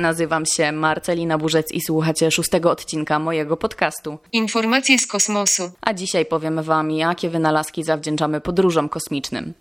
Nazywam się Marcelina Burzec i słuchacie szóstego odcinka mojego podcastu. Informacje z kosmosu. A dzisiaj powiem Wam, jakie wynalazki zawdzięczamy podróżom kosmicznym.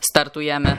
Startujemy.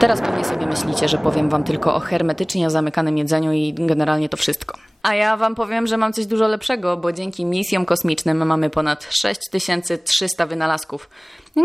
Teraz pewnie sobie myślicie, że powiem Wam tylko o hermetycznie zamykanym jedzeniu i generalnie to wszystko. A ja Wam powiem, że mam coś dużo lepszego, bo dzięki misjom kosmicznym mamy ponad 6300 wynalazków,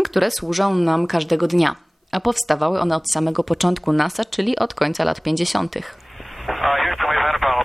które służą nam każdego dnia. A powstawały one od samego początku NASA, czyli od końca lat 50.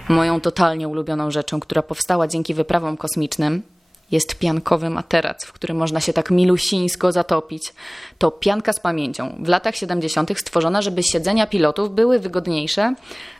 Moją totalnie ulubioną rzeczą, która powstała dzięki wyprawom kosmicznym, jest piankowy materac, w którym można się tak milusińsko zatopić. To pianka z pamięcią. W latach 70. stworzona, żeby siedzenia pilotów były wygodniejsze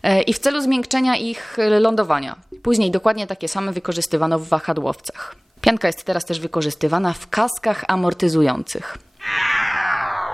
e, i w celu zmiękczenia ich lądowania. Później dokładnie takie same wykorzystywano w wahadłowcach. Pianka jest teraz też wykorzystywana w kaskach amortyzujących.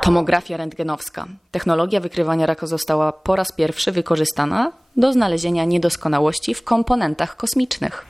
Tomografia rentgenowska. Technologia wykrywania raka została po raz pierwszy wykorzystana do znalezienia niedoskonałości w komponentach kosmicznych.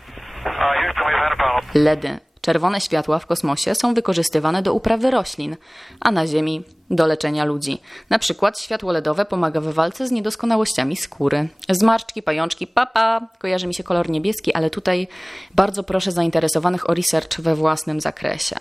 LEDy, czerwone światła w kosmosie są wykorzystywane do uprawy roślin, a na Ziemi do leczenia ludzi. Na przykład światło LEDowe pomaga w walce z niedoskonałościami skóry. Zmarszczki, pajączki, papa, kojarzy mi się kolor niebieski, ale tutaj bardzo proszę zainteresowanych o research we własnym zakresie.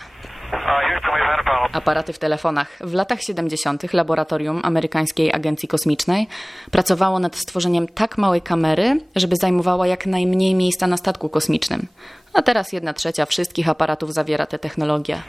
Aparaty w telefonach. W latach 70. laboratorium amerykańskiej agencji kosmicznej pracowało nad stworzeniem tak małej kamery, żeby zajmowała jak najmniej miejsca na statku kosmicznym. A teraz jedna trzecia wszystkich aparatów zawiera tę technologię.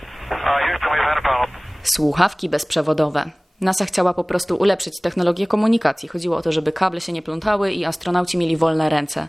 Słuchawki bezprzewodowe. NASA chciała po prostu ulepszyć technologię komunikacji. Chodziło o to, żeby kable się nie plątały i astronauci mieli wolne ręce.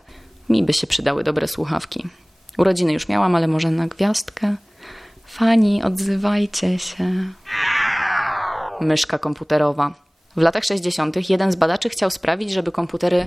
Mi by się przydały dobre słuchawki. Urodziny już miałam, ale może na gwiazdkę? Fani, odzywajcie się. Myszka komputerowa. W latach 60. jeden z badaczy chciał sprawić, żeby komputery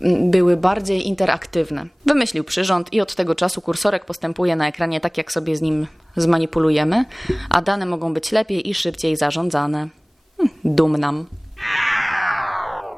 mm, były bardziej interaktywne. Wymyślił przyrząd i od tego czasu kursorek postępuje na ekranie tak, jak sobie z nim zmanipulujemy, a dane mogą być lepiej i szybciej zarządzane. Hm, dumnam.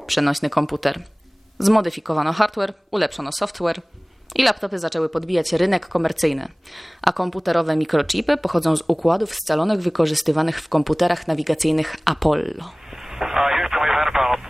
Przenośny komputer. Zmodyfikowano hardware, ulepszono software, i laptopy zaczęły podbijać rynek komercyjny, a komputerowe mikrochipy pochodzą z układów scalonych wykorzystywanych w komputerach nawigacyjnych Apollo.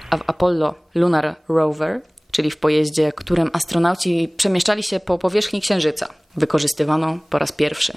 A w Apollo Lunar Rover, czyli w pojeździe, którym astronauci przemieszczali się po powierzchni Księżyca, wykorzystywano po raz pierwszy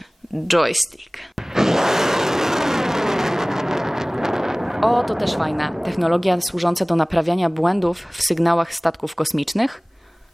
joystick. O, to też fajne. Technologia służąca do naprawiania błędów w sygnałach statków kosmicznych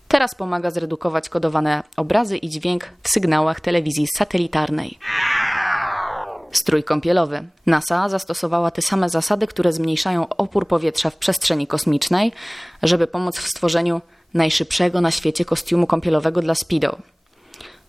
Teraz pomaga zredukować kodowane obrazy i dźwięk w sygnałach telewizji satelitarnej. Strój kąpielowy. NASA zastosowała te same zasady, które zmniejszają opór powietrza w przestrzeni kosmicznej, żeby pomóc w stworzeniu najszybszego na świecie kostiumu kąpielowego dla Speedo.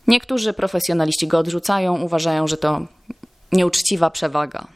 Niektórzy profesjonaliści go odrzucają, uważają, że to nieuczciwa przewaga.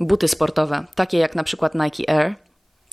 Buty sportowe, takie jak na przykład Nike Air,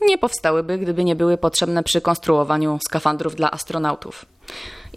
nie powstałyby, gdyby nie były potrzebne przy konstruowaniu skafandrów dla astronautów.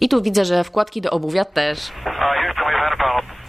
I tu widzę, że wkładki do obuwia też.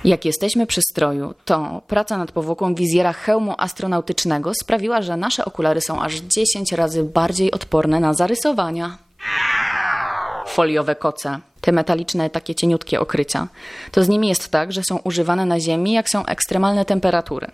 Jak jesteśmy przy stroju, to praca nad powłoką wizjera hełmu astronautycznego sprawiła, że nasze okulary są aż 10 razy bardziej odporne na zarysowania. Foliowe koce, te metaliczne, takie cieniutkie okrycia. To z nimi jest tak, że są używane na Ziemi, jak są ekstremalne temperatury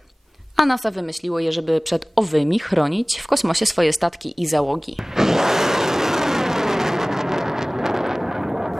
a NASA wymyśliło je, żeby przed owymi chronić w kosmosie swoje statki i załogi.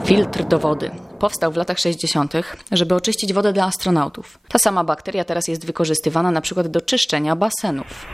Filtr do wody. Powstał w latach 60., żeby oczyścić wodę dla astronautów. Ta sama bakteria teraz jest wykorzystywana na przykład do czyszczenia basenów.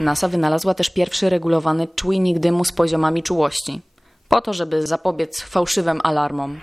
NASA wynalazła też pierwszy regulowany czujnik dymu z poziomami czułości, po to, żeby zapobiec fałszywym alarmom.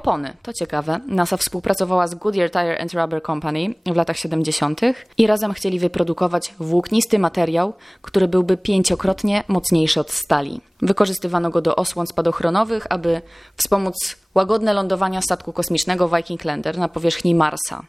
Opony, to ciekawe. NASA współpracowała z Goodyear Tire and Rubber Company w latach 70. i razem chcieli wyprodukować włóknisty materiał, który byłby pięciokrotnie mocniejszy od stali. Wykorzystywano go do osłon spadochronowych, aby wspomóc łagodne lądowania statku kosmicznego Viking Lander na powierzchni Marsa.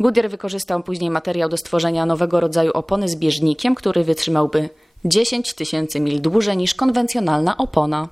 Goodyear wykorzystał później materiał do stworzenia nowego rodzaju opony z bieżnikiem, który wytrzymałby 10 tysięcy mil dłużej niż konwencjonalna opona.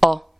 O,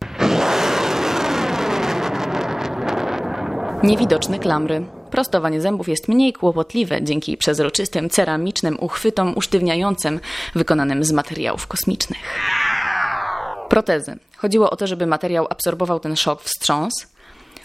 Niewidoczne klamry. Prostowanie zębów jest mniej kłopotliwe dzięki przezroczystym ceramicznym uchwytom usztywniającym wykonanym z materiałów kosmicznych. Protezy. Chodziło o to, żeby materiał absorbował ten szok, wstrząs,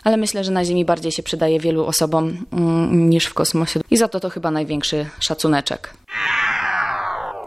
ale myślę, że na Ziemi bardziej się przydaje wielu osobom mm, niż w kosmosie i za to to chyba największy szacuneczek.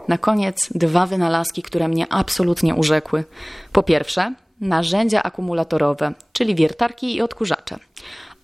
Na koniec dwa wynalazki, które mnie absolutnie urzekły. Po pierwsze, narzędzia akumulatorowe, czyli wiertarki i odkurzacze.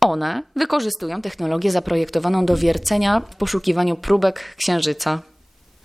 One wykorzystują technologię zaprojektowaną do wiercenia w poszukiwaniu próbek księżyca.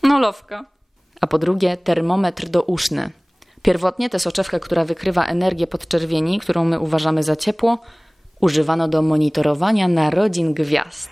No lowka. A po drugie, termometr douszny. Pierwotnie tę soczewkę, która wykrywa energię podczerwieni, którą my uważamy za ciepło, używano do monitorowania narodzin gwiazd.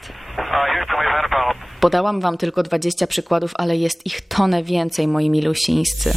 Podałam wam tylko 20 przykładów, ale jest ich tonę więcej, moi milusińscy.